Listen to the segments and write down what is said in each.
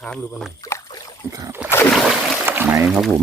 ครับหรือเปล่าเนี่ยครับไหนครับผม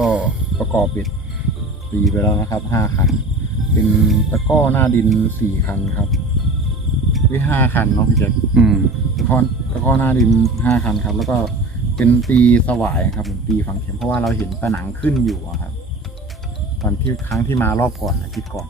ก็ประกอบปิดตีไปแล้วนะครับห้าคัน เป็นตะกร้อหน้าดินสี่คันครับด้วยห้าคันเนาะพี่แจ็คอืมตะกร้อตะกร้อหน้าดินห้าคันครับ แล้วก็เป็นตีสวายครับเป็นตีฝังเข็มเพราะว่าเราเห็นผนังขึ้นอยู่อะครับ ตอนที่ครั้งที่มารอบก่อนอาทิตย์ก่อน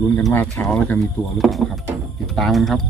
ลุ้นกันว่าเช้าเราจะมีตัวหรือเปล่าครับ ติดตามกันครับ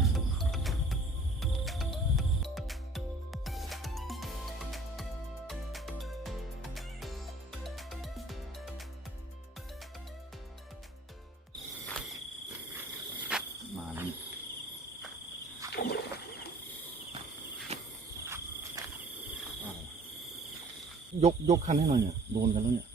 ยกยกคันให้หน่อยเนี่ยโดนกันแล้วเนี่ย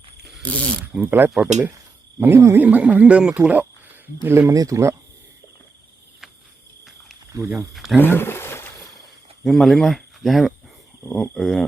ยกได้ไหมมันไปไล่ปล่อยไปเลย มันนี่มันนี่มันมันทางเดิมมาถูกแล้ว นี่เลยมันนี่ถูกแล้วดูยังยังยังเล่นมาเล่นมาอย่าให้โอ้เออ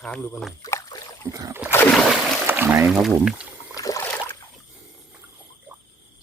ครับหรือเปล่าเนี่ยครับไหนครับผม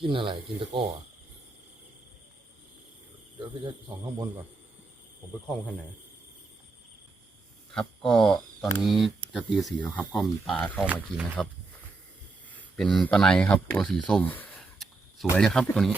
กินอะไร กินตะกร้ออะเดี๋ยวพี่จะส่องข้างบนก่อน ผมไปคล้องคันไหน ครับก็ตอนนี้จะตีสีแล้วครับ ก็มีปลาเข้ามากินนะครับ เป็นปลาในครับ ตัวสีส้ม สวยเลยครับตัวนี้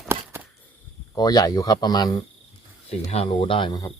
ก็ใหญ่อยู่ครับ ประมาณสี่ห้าโลได้มั้งครับ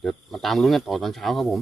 เดี๋ยวมาตามลุ้นกันต่อตอนเช้าครับผม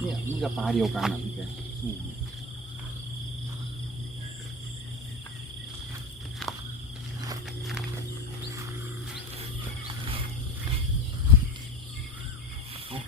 เนี่ยมันจะปลาเดียวกันอะพี่แกอืมเอา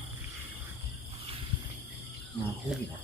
มาคู่เหรอ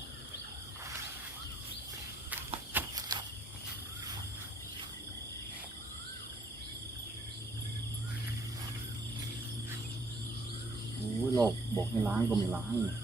โอ้ยหลอกบอกให้ล้างก็ไม่ล้างเลย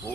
โอ้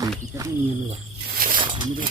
ดีที่จะไม่มีเลยว่ะไม่ได้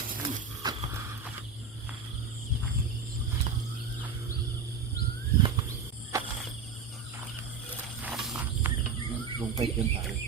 ลงไปเกินสายเลย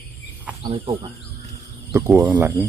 อะ ไรตกอะตะกัวไหลนี่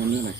มันเรื่องอะไร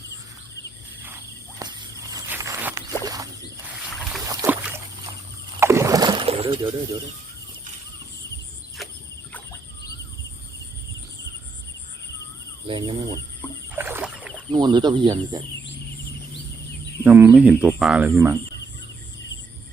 เดี๋ยวเด้อเดี๋ยวเด้อเดี๋ยวเด้อแรงยังไม่หมดนวลหรือตะเพียนแกยังไม่เห็นตัวปลาเลยพี่มัง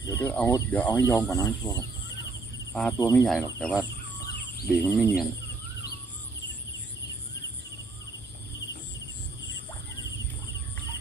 เดี๋ยวเด้อเอาเดี๋ยวเอาให้ยอมก่อนนะให้ชัวร์ก่อนปลาตัวไม่ใหญ่หรอกแต่ว่าเบีกมันไม่เนียน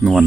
นวล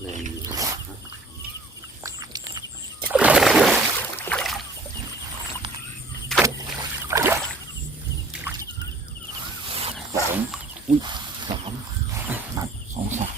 แรงอยู่สองอุ้ยสามหนักสองสอง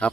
ครับ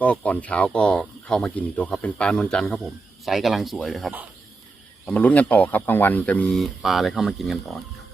ก็ก่อนเช้าก็เข้ามากินอีกตัวครับ เป็นปลานวลจันทร์ครับผม ไซส์กำลังสวยเลยครับ เรามาลุ้นกันต่อครับกลางวันจะมีปลาอะไรเข้ามากินกันต่อครับ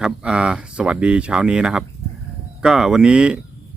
ครับสวัสดีเช้านี้นะครับ ก็วันนี้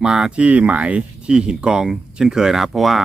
มาที่หมายที่หินกองเช่นเคยนะครับ เพราะว่า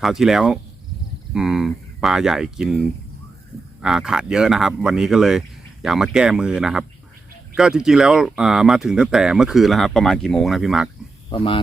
คราวที่แล้วปลาใหญ่กินขาดเยอะนะครับ วันนี้ก็เลยอยากมาแก้มือนะครับ ก็จริงๆแล้วมาถึงตั้งแต่เมื่อคืนแล้วครับประมาณกี่โมงนะพี่มาร์ค ประมาณ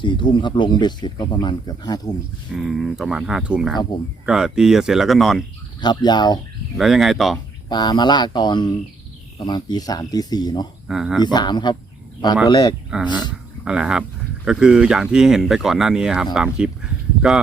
สี่ทุ่มครับลงเบ็ดเสร็จก็ประมาณเกือบห้าทุ่มอืมประมาณห้าทุ่มนะคครัรับบผมก็ตีเสร็จแล้วก็นอน ครับยาวแล้วยังไงต่อปลามาลากตอนประมาณตีสามตีสี่เนาะอ่าฮะ ตีสามครับปประลามาณ ตัวแรก อ่าฮะอะไรครับ ก็คืออย่างที่เห็นไปก่อนหน้านี้ครับ ครับ ตามคลิป ก็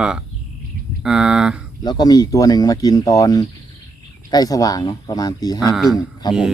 อ่าแล้วก็มีอีกตัวหนึ่งมากินตอนใกล้สว่างเนาะประมาณตีห้าครึ่งครับผม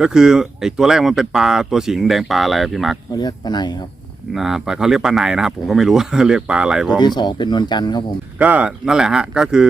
ก็คือไอตัวแรกมันเป็นปลาตัวสิงแดงปลาอะไรอะพี่มาร์คเขาเรียกปลาในครับ นะปลาเขาเรียกปลาในนะครับ ผมก็ไม่รู้ เรียกปลาอะไรเพตัวราะที่สองเป็นนวลจันทร์ครับผม ก็นั่นแหละฮะก็คือ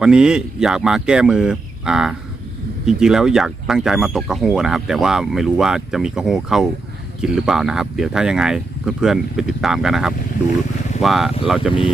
วันนี้อยากมาแก้มืออ่า จริงๆแล้วอยากตั้งใจมาตกกระโฮนะครับ แต่ว่าไม่รู้ว่าจะมีกระโฮเข้ากินหรือเปล่านะครับ เดี๋ยวถ้ายังไงเพื่อนๆไปติดตามกันนะครับ ดูว่าเราจะมี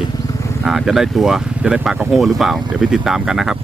อ่าจะได้ตัวจะได้ปลากระโฮหรือเปล่า เดี๋ยวไปติดตามกันนะครับ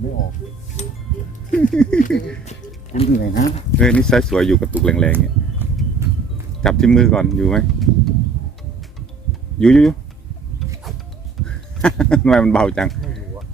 ไม่ออกยังเหนื่อยนะเฮ้ยนี่ไซส์สวยอยู่กระตุกแรงๆเนี่ยจับที่มือก่อนอยู่ไหมอยู่อยู่อยู่ ทำไมมันเบาจังไม่รู้อะ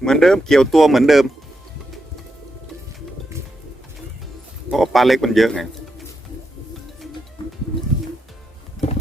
เหมือนเดิมเกี่ยวตัวเหมือนเดิม เพราะว่าปลาเล็กมันเยอะไง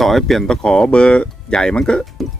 ต่อให้เปลี่ยนตะขอเบอร์ใหญ่มันก็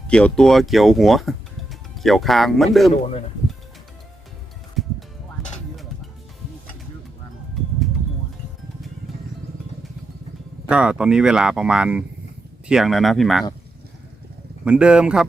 เกี่ยวตัวเกี่ยวหัว เกี่ยวคางเหมือนเดิม โดนเลยนะก็ตอนนี้เวลาประมาณเที่ยงแล้วนะพี่มาร์คเหมือนเดิมครับ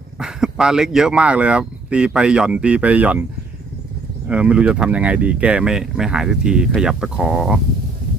ปลาเล็กเยอะมากเลยครับ ตีไปหย่อนตีไปหย่อน เออไม่รู้จะทำยังไงดีแก้ไม่ไม่หายสักทีขยับตะขอ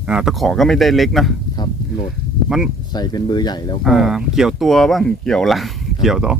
อ่าตะขอก็ไม่ได้เล็กนะครับโหลด มันใส่เป็นเบอร์ใหญ่แล้วก็อ่าเกี่ยวตัวบ้างเกี่ยวหลังเกี่ยวต่อ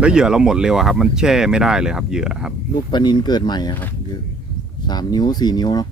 แล้วเหยื่อเราหมดเร็วอะครับ มันแช่ไม่ได้เลยครับเหยื่อครับ ลูกปลานินเกิดใหม่อะครับเยอะสามนิ้วสี่นิ้วเนาะ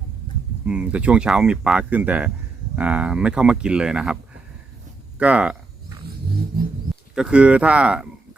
อืมแต่ช่วงเช้ามีปลาขึ้นแต่ อ่า ไม่เข้ามากินเลยนะครับ ก็ ก็คือถ้า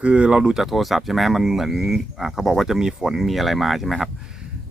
คือเราดูจากโทรศัพท์ใช่ไหมมันเหมือนอ่าเขาบอกว่าจะมีฝนมีอะไรมาใช่ไหมครับ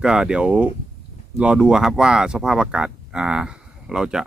ก็เดี๋ยวรอดูครับว่าสภาพอากาศอ่า เราจะ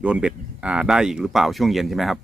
โยนเบ็ดอ่าได้อีกหรือเปล่าช่วงเย็นใช่ไหมครับ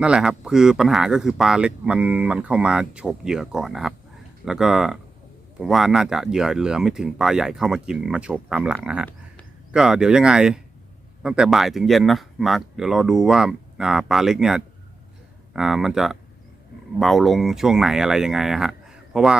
นั่นแหละครับ คือปัญหาก็คือปลาเล็กมันมันเข้ามาฉกเหยื่อก่อนนะครับ แล้วก็ผมว่าน่าจะเหยื่อเหลือไม่ถึงปลาใหญ่เข้ามากินมาฉกตามหลังนะฮะก็เดี๋ยวยังไงตั้งแต่บ่ายถึงเย็นนะมาร์คเดี๋ยวรอดูว่าอ่าปลาเล็กเนี่ยอ่ามันจะเบาลงช่วงไหนอะไรยังไงอะฮะเพราะว่า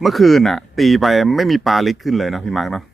เมื่อคืนน่ะตีไปไม่มีปลาเล็กขึ้นเลยนะพี่มาร์กเนาะ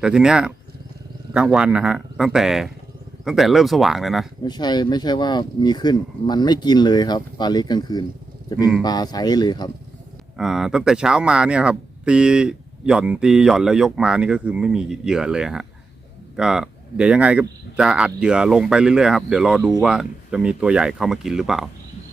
แต่ทีเนี้ยกลางวันนะฮะ ตั้งแต่ตั้งแต่เริ่มสว่างเลยนะ ไม่ใช่ไม่ใช่ว่ามีขึ้น มันไม่กินเลยครับปลาเล็กกลางคืน จะเป็นอืม ปลาไซส์เลยครับ อ่า ตั้งแต่เช้ามาเนี่ยครับ ตีหย่อนตีหย่อนแล้วยกมานี่ก็คือไม่มีเหยื่อเลยฮะ ก็เดี๋ยวยังไงก็จะอัดเหยื่อลงไปเรื่อยๆครับ เดี๋ยวรอดูว่าจะมีตัวใหญ่เข้ามากินหรือเปล่า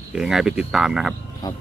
เดี๋ยวยังไงไปติดตามนะครับ ครับ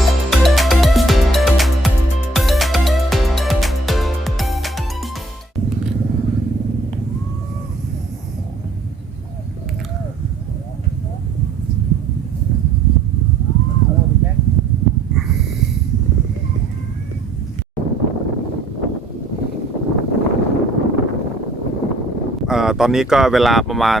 เอ่อตอนนี้ก็เวลาประมาณ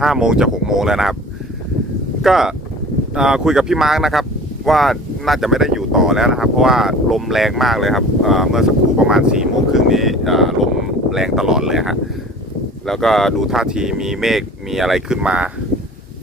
ห้าโมงจะหกโมงแล้วนะครับ ก็เอ่อคุยกับพี่มาร์กนะครับ ว่าน่าจะไม่ได้อยู่ต่อแล้วนะครับ เพราะว่าลมแรงมากเลยครับเอ่อเมื่อสักครู่ประมาณสี่โมงครึ่งนี้เอ่อลมแรงตลอดเลยฮะแล้วก็ดูท่าทีมีเมฆมีอะไรขึ้นมา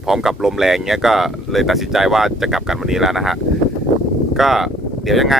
พร้อมกับลมแรงเงี้ยก็เลยตัดสินใจว่าจะกลับกันวันนี้แล้วนะฮะก็เดี๋ยวยังไง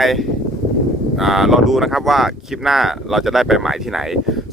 อ่ารอดูนะครับว่าคลิปหน้าเราจะได้ไปหมายที่ไหน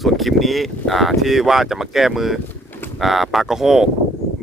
ส่วนคลิปนี้ที่ว่าจะมาแก้มืออปลากระโฮ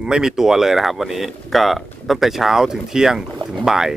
ไม่มีตัวเลยนะครับ วันนี้ก็ตั้งแต่เช้าถึงเที่ยงถึงบ่าย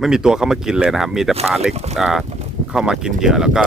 ไม่มีตัวเข้ามากินเลยนะครับ มีแต่ปลาเล็กเข้ามากินเหยื่อแล้วก็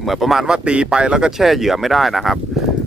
เหมือนประมาณว่าตีไปแล้วก็แช่เหยื่อไม่ได้นะครับ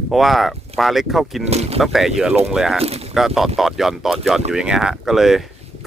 เพราะว่าปลาเล็กเข้ากินตั้งแต่เหยื่อลงเลยฮะก็ตอดตอดย่อนตอดย่อนอยู่อย่างเงี้ยฮะก็เลย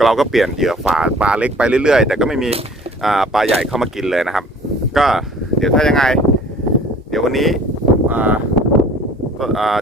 เราก็เปลี่ยนเหยื่อฝาปลาเล็กไปเรื่อยๆ แต่ก็ไม่มี ปลาใหญ่เข้ามากินเลยนะครับ ก็เดี๋ยวถ้ายังไง เดี๋ยววันนี้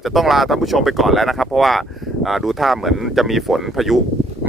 จะต้องลาท่านผู้ชมไปก่อนแล้วนะครับ เพราะว่าดูท่าเหมือนจะมีฝนพายุ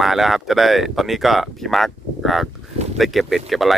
มาแล้วครับ จะได้ตอนนี้ก็พี่มาร์คได้เก็บเบ็ดเก็บอะไร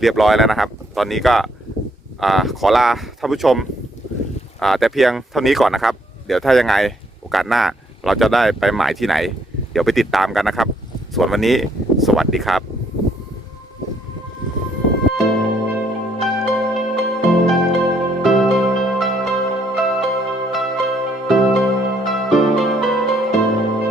เรียบร้อยแล้วนะครับ ตอนนี้ก็อขอลาท่านผู้ชมแต่เพียงเท่านี้ก่อนนะครับ เดี๋ยวถ้ายังไงโอกาสหน้าเราจะได้ไปหมายที่ไหน เดี๋ยวไปติดตามกันนะครับ ส่วนวันนี้สวัสดีครับ